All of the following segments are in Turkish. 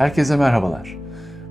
Herkese merhabalar.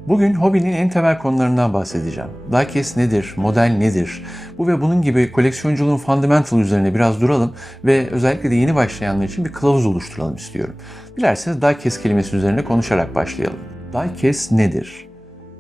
Bugün hobinin en temel konularından bahsedeceğim. Diecast nedir, model nedir? Bu ve bunun gibi koleksiyonculuğun fundamental üzerine biraz duralım ve özellikle de yeni başlayanlar için bir kılavuz oluşturalım istiyorum. Dilerseniz diecast kelimesi üzerine konuşarak başlayalım. Diecast nedir?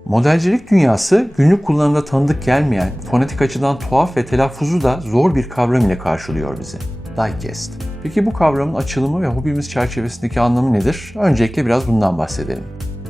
Modelcilik dünyası günlük kullanımda tanıdık gelmeyen, fonetik açıdan tuhaf ve telaffuzu da zor bir kavram ile karşılıyor bizi. Diecast. Peki bu kavramın açılımı ve hobimiz çerçevesindeki anlamı nedir? Öncelikle biraz bundan bahsedelim.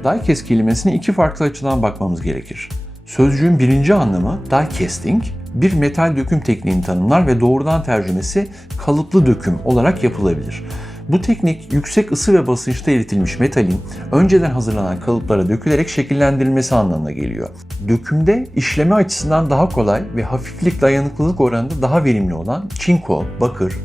Diecast kelimesine iki farklı açıdan bakmamız gerekir. Sözcüğün birinci anlamı diecasting, bir metal döküm tekniğini tanımlar ve doğrudan tercümesi kalıplı döküm olarak yapılabilir. Bu teknik yüksek ısı ve basınçta eritilmiş metalin önceden hazırlanan kalıplara dökülerek şekillendirilmesi anlamına geliyor. Dökümde işleme açısından daha kolay ve hafiflik dayanıklılık oranında daha verimli olan çinko, bakır,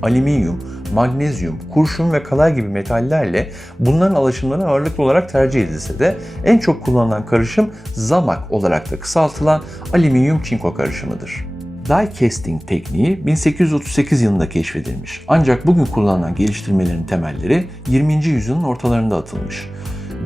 alüminyum, magnezyum, kurşun ve kalay gibi metallerle bunların alaşımları ağırlıklı olarak tercih edilse de en çok kullanılan karışım zamak olarak da kısaltılan alüminyum çinko karışımıdır. Die casting tekniği 1838 yılında keşfedilmiş. Ancak bugün kullanılan geliştirmelerin temelleri 20. yüzyılın ortalarında atılmış.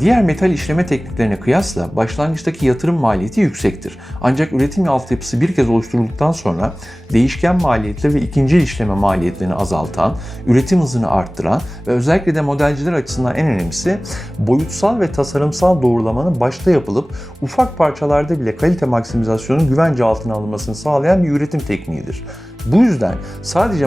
Diğer metal işleme tekniklerine kıyasla başlangıçtaki yatırım maliyeti yüksektir. Ancak üretim altyapısı bir kez oluşturulduktan sonra değişken maliyetli ve ikinci işleme maliyetlerini azaltan, üretim hızını arttıran ve özellikle de modelciler açısından en önemlisi boyutsal ve tasarımsal doğrulamanın başta yapılıp ufak parçalarda bile kalite maksimizasyonun güvence altına alınmasını sağlayan bir üretim tekniğidir. Bu yüzden sadece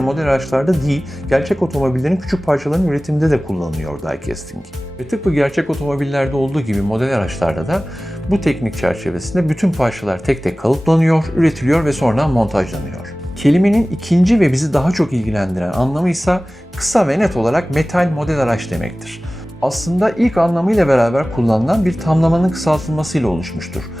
model araçlarda değil, gerçek otomobillerin küçük parçalarının üretiminde de kullanılıyor die casting. Ve tıpkı gerçek otomobillerde olduğu gibi model araçlarda da bu teknik çerçevesinde bütün parçalar tek tek kalıplanıyor, üretiliyor ve sonra montajlanıyor. Kelimenin ikinci ve bizi daha çok ilgilendiren anlamı ise kısa ve net olarak metal model araç demektir. Aslında ilk anlamıyla beraber kullanılan bir tamlamanın kısaltılmasıyla oluşmuştur.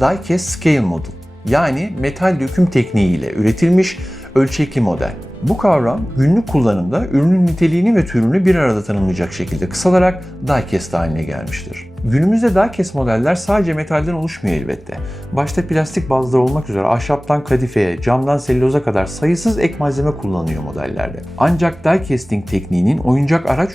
Die-cast scale model yani metal döküm tekniğiyle üretilmiş ölçekli model. Bu kavram günlük kullanımda ürünün niteliğini ve türünü bir arada tanımlayacak şekilde kısalarak diecast haline gelmiştir. Günümüzde diecast modeller sadece metalden oluşmuyor elbette. Başta plastik bazlar olmak üzere ahşaptan kadifeye, camdan selüloza kadar sayısız ek malzeme kullanılıyor modellerde. Ancak diecasting tekniğinin oyuncak araç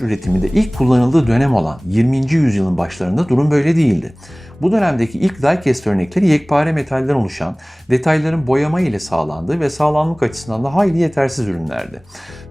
üretiminde ilk kullanıldığı dönem olan 20. yüzyılın başlarında durum böyle değildi. Bu dönemdeki ilk diecast örnekleri yekpare metalden oluşan, detayların boyama ile sağlandığı ve sağlamlık açısından da hayli yetersiz ürünlerdi.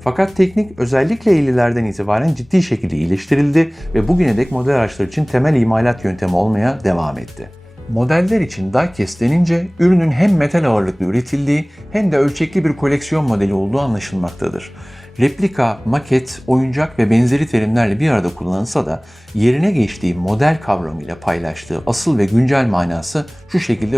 Fakat teknik özellikle 50'lerden itibaren ciddi şekilde iyileştirildi ve bugüne dek model araçlar için temel imalat yöntemi olmaya devam etti. Modeller için diecast denince ürünün hem metal ağırlıklı üretildiği hem de ölçekli bir koleksiyon modeli olduğu anlaşılmaktadır. Replika, maket, oyuncak ve benzeri terimlerle bir arada kullanılsa da yerine geçtiği model kavramıyla paylaştığı asıl ve güncel manası şu şekilde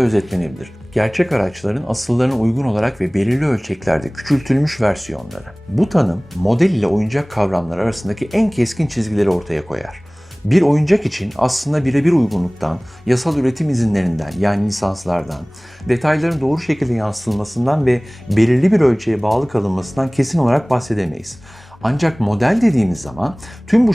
özetlenebilir. Gerçek araçların asıllarına uygun olarak ve belirli ölçeklerde küçültülmüş versiyonları. Bu tanım model ile oyuncak kavramları arasındaki en keskin çizgileri ortaya koyar. Bir oyuncak için aslında birebir uygunluktan, yasal üretim izinlerinden yani lisanslardan, detayların doğru şekilde yansıtılmasından ve belirli bir ölçüye bağlı kalınmasından kesin olarak bahsedemeyiz. Ancak model dediğimiz zaman tüm bu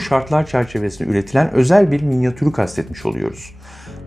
şartlar çerçevesinde üretilen özel bir minyatürü kastetmiş oluyoruz.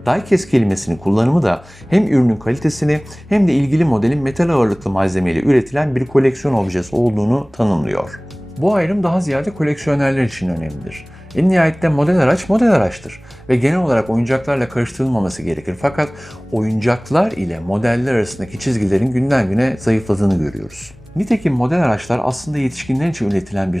Diecast kelimesinin kullanımı da hem ürünün kalitesini hem de ilgili modelin metal ağırlıklı malzemeyle üretilen bir koleksiyon objesi olduğunu tanımlıyor. Bu ayrım daha ziyade koleksiyonerler için önemlidir. En nihayetinde model araç model araçtır ve genel olarak oyuncaklarla karıştırılmaması gerekir. Fakat oyuncaklar ile modeller arasındaki çizgilerin günden güne zayıfladığını görüyoruz. Nitekim model araçlar aslında yetişkinler için üretilen bir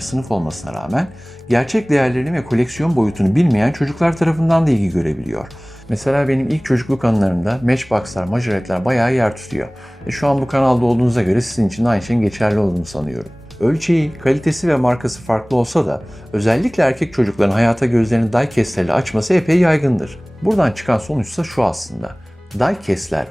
sınıf olmasına rağmen gerçek değerlerini ve koleksiyon boyutunu bilmeyen çocuklar tarafından da ilgi görebiliyor. Mesela benim ilk çocukluk anılarımda Matchbox'lar, majoretler bayağı yer tutuyor. E şu an bu kanalda olduğunuza göre sizin için aynı şeyin geçerli olduğunu sanıyorum. Ölçeği, kalitesi ve markası farklı olsa da özellikle erkek çocukların hayata gözlerini diecastlerle açması epey yaygındır. Buradan çıkan sonuçsa şu aslında. Diecastler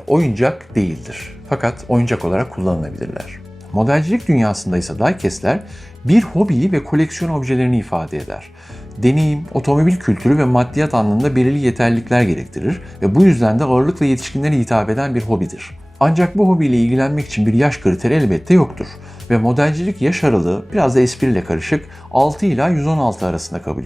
oyuncak değildir. Fakat oyuncak olarak kullanılabilirler. Modelcilik dünyasında ise diecastler bir hobiyi ve koleksiyon objelerini ifade eder. Deneyim, otomobil kültürü ve maddiyat anlamında belirli yeterlilikler gerektirir ve bu yüzden de ağırlıkla yetişkinlere hitap eden bir hobidir. Ancak bu hobiyle ilgilenmek için bir yaş kriteri elbette yoktur ve modelcilik yaş aralığı biraz da espriyle karışık 6 ila 116 arasında kabul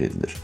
edilir.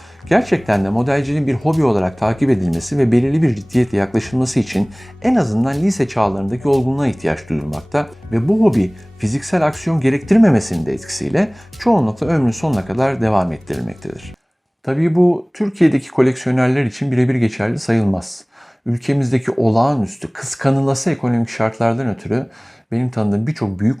Gerçekten de modelciliğin bir hobi olarak takip edilmesi ve belirli bir ciddiyetle yaklaşılması için en azından lise çağlarındaki olgunluğa ihtiyaç duyulmakta ve bu hobi fiziksel aksiyon gerektirmemesinin de etkisiyle çoğunlukla ömrün sonuna kadar devam ettirilmektedir. Tabii bu Türkiye'deki koleksiyonerler için birebir geçerli sayılmaz. Ülkemizdeki olağanüstü, kıskanılası ekonomik şartlardan ötürü benim tanıdığım birçok büyük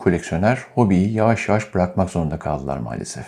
koleksiyoner hobiyi yavaş yavaş bırakmak zorunda kaldılar maalesef.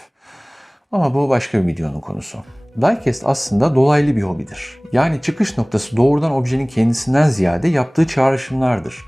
Ama bu başka bir videonun konusu. Diecast aslında dolaylı bir hobidir. Yani çıkış noktası doğrudan objenin kendisinden ziyade yaptığı çağrışımlardır.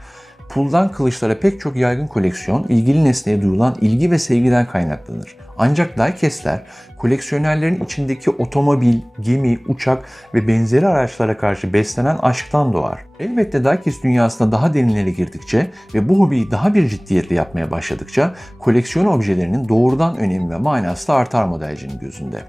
Puldan kılıçlara pek çok yaygın koleksiyon ilgili nesneye duyulan ilgi ve sevgiden kaynaklanır. Ancak diecastler koleksiyonerlerin içindeki otomobil, gemi, uçak ve benzeri araçlara karşı beslenen aşktan doğar. Elbette diecast dünyasına daha derinlere girdikçe ve bu hobiyi daha bir ciddiyetle yapmaya başladıkça koleksiyon objelerinin doğrudan önemi ve manası da artar modelcinin gözünde.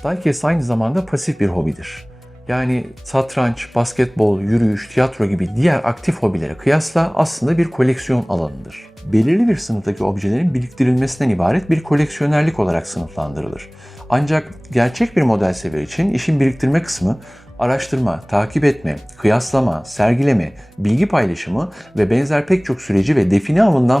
Diecast aynı zamanda pasif bir hobidir. Yani satranç, basketbol, yürüyüş, tiyatro gibi diğer aktif hobilere kıyasla aslında bir koleksiyon alanıdır. Belirli bir sınıftaki objelerin biriktirilmesinden ibaret bir koleksiyonerlik olarak sınıflandırılır. Ancak gerçek bir model sever için işin biriktirme kısmı araştırma, takip etme, kıyaslama, sergileme, bilgi paylaşımı ve benzer pek çok süreci ve define avından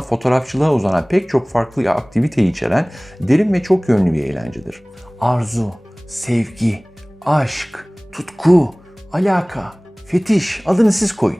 fotoğrafçılığa uzanan pek çok farklı aktiviteyi içeren derin ve çok yönlü bir eğlencedir. Arzu, sevgi, aşk, tutku, alaka, fetiş adını siz koyun.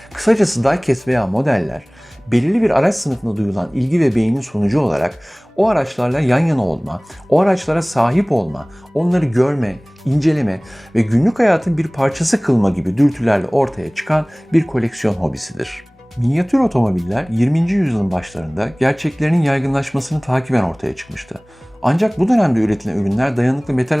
Kısacası diecast veya modeller belirli bir araç sınıfına duyulan ilgi ve beğenin sonucu olarak o araçlarla yan yana olma, o araçlara sahip olma, onları görme, inceleme ve günlük hayatın bir parçası kılma gibi dürtülerle ortaya çıkan bir koleksiyon hobisidir. Minyatür otomobiller 20. yüzyılın başlarında gerçeklerinin yaygınlaşmasını takiben ortaya çıkmıştı. Ancak bu dönemde üretilen ürünler dayanıklı metal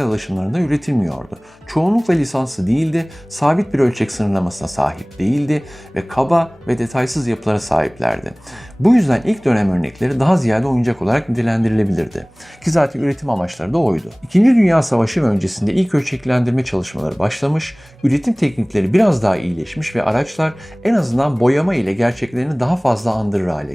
alaşımlarında üretilmiyordu. Çoğunlukla lisanslı değildi, sabit bir ölçek sınırlamasına sahip değildi ve kaba ve detaysız yapılara sahiplerdi. Bu yüzden ilk dönem örnekleri daha ziyade oyuncak olarak nitelendirilebilirdi. Ki zaten üretim amaçları da oydu. İkinci Dünya Savaşı öncesinde ilk ölçeklendirme çalışmaları başlamış, üretim teknikleri biraz daha iyileşmiş ve araçlar en azından boyama ile gerçeklerini daha fazla andırır hale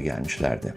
gelmişlerdi.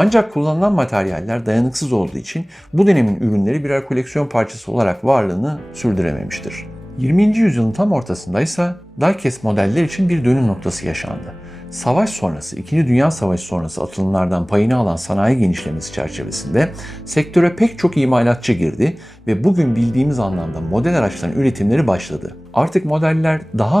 Ancak kullanılan materyaller dayanıksız olduğu için bu dönemin ürünleri birer koleksiyon parçası olarak varlığını sürdürememiştir. 20. yüzyılın tam ortasında ise diecast modeller için bir dönüm noktası yaşandı. Savaş sonrası, 2. Dünya Savaşı sonrası atılımlardan payını alan sanayi genişlemesi çerçevesinde sektöre pek çok imalatçı girdi ve bugün bildiğimiz anlamda model araçların üretimleri başladı. Artık modeller daha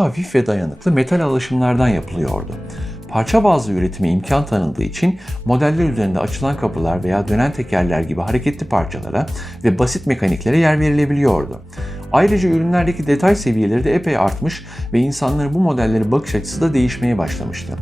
hafif ve dayanıklı metal alaşımlardan yapılıyordu. Parça bazlı üretime imkan tanındığı için modeller üzerinde açılan kapılar veya dönen tekerler gibi hareketli parçalara ve basit mekaniklere yer verilebiliyordu. Ayrıca ürünlerdeki detay seviyeleri de epey artmış ve insanların bu modelleri bakış açısı da değişmeye başlamıştı.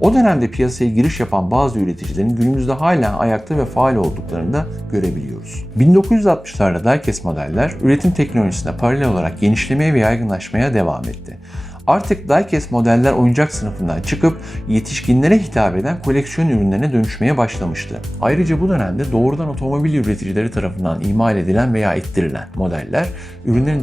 O dönemde piyasaya giriş yapan bazı üreticilerin günümüzde hala ayakta ve faal olduklarını da görebiliyoruz. 1960'larda diecast modeller üretim teknolojisine paralel olarak genişlemeye ve yaygınlaşmaya devam etti. Artık diecast modeller oyuncak sınıfından çıkıp yetişkinlere hitap eden koleksiyon ürünlerine dönüşmeye başlamıştı. Ayrıca bu dönemde doğrudan otomobil üreticileri tarafından imal edilen veya ettirilen modeller ürünlerin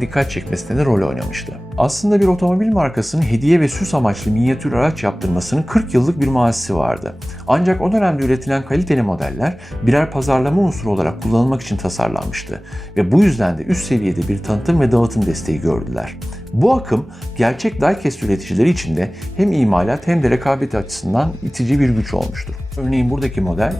dikkat çekmesinde de rol oynamıştı. Aslında bir otomobil markasının hediye ve süs amaçlı minyatür araç yaptırmasının 40 yıllık bir mazisi vardı. Ancak o dönemde üretilen kaliteli modeller birer pazarlama unsuru olarak kullanılmak için tasarlanmıştı ve bu yüzden de üst seviyede bir tanıtım ve dağıtım desteği gördüler. Bu akım gerçek diecast üreticileri için de hem imalat hem de rekabet açısından itici bir güç olmuştur. Örneğin buradaki model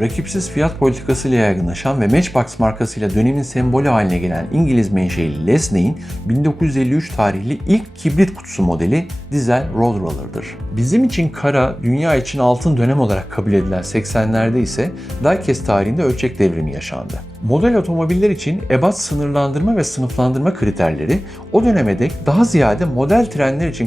rakipsiz fiyat politikasıyla yaygınlaşan ve Matchbox markasıyla dönemin sembolü haline gelen İngiliz menşeli Lesney'in 1953 tarihli ilk kibrit kutusu modeli dizel Roadroller'dır. Bizim için kara, dünya için altın dönem olarak kabul edilen 80'lerde ise diecast tarihinde ölçek devrimi yaşandı. Model otomobiller için ebat sınırlandırma ve sınıflandırma kriterleri o döneme dek daha ziyade model trenler için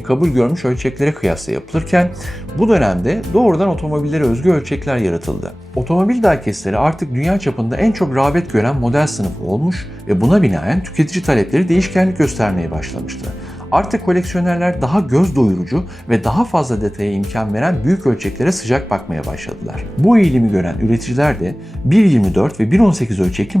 kabul görmüş ölçeklere kıyasla yapılırken bu dönemde doğrudan otomobillere özgü ölçekler yaratıldı. Otomobil diecastleri artık dünya çapında en çok rağbet gören model sınıfı olmuş ve buna binaen tüketici talepleri değişkenlik göstermeye başlamıştı. Artık koleksiyonerler daha göz doyurucu ve daha fazla detaya imkan veren büyük ölçeklere sıcak bakmaya başladılar. Bu eğilimi gören üreticiler de 1.24 ve 1.18 ölçekli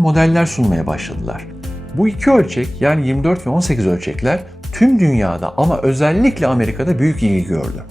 modeller sunmaya başladılar. Bu iki ölçek yani 24 ve 18 ölçekler tüm dünyada ama özellikle Amerika'da büyük ilgi gördü.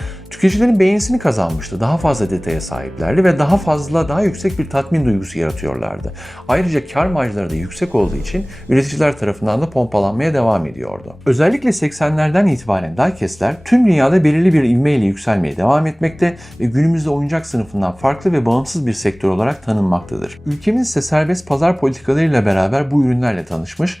Tüketicilerin beğenisini kazanmıştı. Daha fazla detaya sahiplerdi ve daha fazla, daha yüksek bir tatmin duygusu yaratıyorlardı. Ayrıca kar marjları da yüksek olduğu için üreticiler tarafından da pompalanmaya devam ediyordu. Özellikle 80'lerden itibaren diecastler tüm dünyada belirli bir ivmeyle yükselmeye devam etmekte ve günümüzde oyuncak sınıfından farklı ve bağımsız bir sektör olarak tanınmaktadır. Ülkemiz ise serbest pazar politikalarıyla beraber bu ürünlerle tanışmış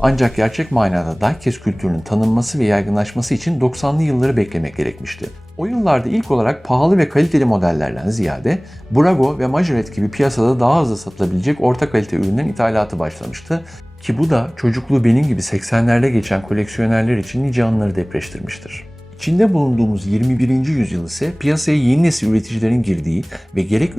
ancak gerçek manada diecast kültürünün tanınması ve yaygınlaşması için 90'lı yılları beklemek gerekmişti. O yıllarda ilk olarak pahalı ve kaliteli modellerden ziyade Brago ve Majoret gibi piyasada daha hızlı satılabilecek orta kalite ürünlerin ithalatı başlamıştı ki bu da çocukluğu benim gibi 80'lerde geçen koleksiyonerler için nice anları depreştirmiştir. İçinde bulunduğumuz 21. yüzyıl ise piyasaya yeni nesil üreticilerin girdiği ve gerek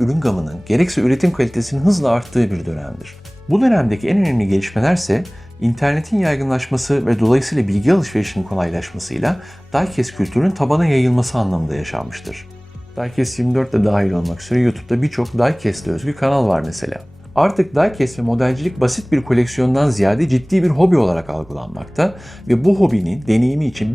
ürün gamının gerekse üretim kalitesinin hızla arttığı bir dönemdir. Bu dönemdeki en önemli gelişmeler ise internetin yaygınlaşması ve dolayısıyla bilgi alışverişinin kolaylaşmasıyla diecast kültürünün tabana yayılması anlamında yaşanmıştır. Diecast 24 de dahil olmak üzere YouTube'da birçok diecast'e özgü kanal var mesela. Artık diecast ve modelcilik basit bir koleksiyondan ziyade ciddi bir hobi olarak algılanmakta ve bu hobinin deneyimi için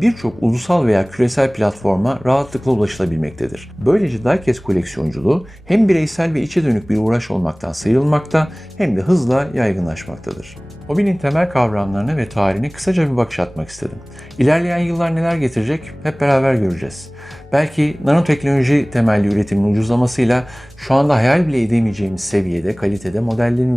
birçok ulusal veya küresel platforma rahatlıkla ulaşılabilmektedir. Böylece diecast koleksiyonculuğu hem bireysel ve içe dönük bir uğraş olmaktan sıyrılmakta hem de hızla yaygınlaşmaktadır. Hobinin temel kavramlarına ve tarihine kısaca bir bakış atmak istedim. İlerleyen yıllar neler getirecek hep beraber göreceğiz. Belki nanoteknoloji temelli üretimin ucuzlamasıyla şu anda hayal bile edemeyeceğimiz seviyede, kalitede modellerin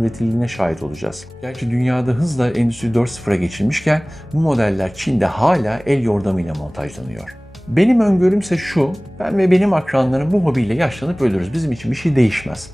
üretildiğine şahit olacağız. Gerçi dünyada hızla Endüstri 4.0'a geçilmişken bu modeller Çin'de hala el yordamıyla montajlanıyor. Benim öngörümse şu, ben ve benim akranlarım bu hobiyle yaşlanıp ölürüz. Bizim için bir şey değişmez.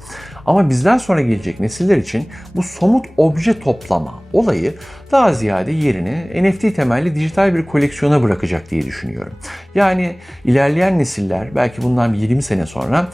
Ama bizden sonra gelecek nesiller için bu somut obje toplama olayı daha ziyade yerini NFT temelli dijital bir koleksiyona bırakacak diye düşünüyorum. Yani ilerleyen nesiller belki bundan bir 20 sene sonra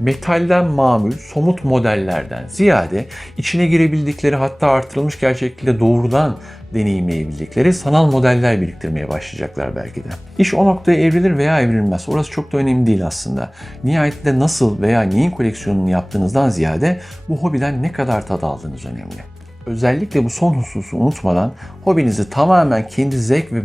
metalden mamül, somut modellerden ziyade içine girebildikleri hatta artırılmış gerçeklikle doğrudan deneyimleyebildikleri sanal modeller biriktirmeye başlayacaklar belki de. İş o noktaya evrilir veya evrilmez. Orası çok da önemli değil aslında. Nihayetinde nasıl veya neyin koleksiyonunu yaptığınızdan ziyade bu hobiden ne kadar tad aldığınız önemli. Özellikle bu son hususu unutmadan hobinizi tamamen kendi zevk ve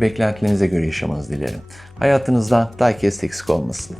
beklentilerinize göre yaşamanızı dilerim. Hayatınızdan diecast eksik olmasın.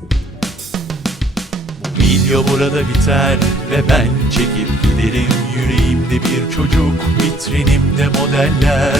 Video burada biter ve ben çekip giderim. Yüreğimde bir çocuk vitrinimde modeller.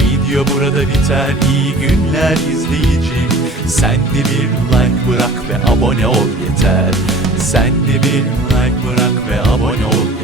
Video burada biter iyi günler izleyicim. Sen de bir like bırak ve abone ol yeter. Sen de bir like bırak ve abone ol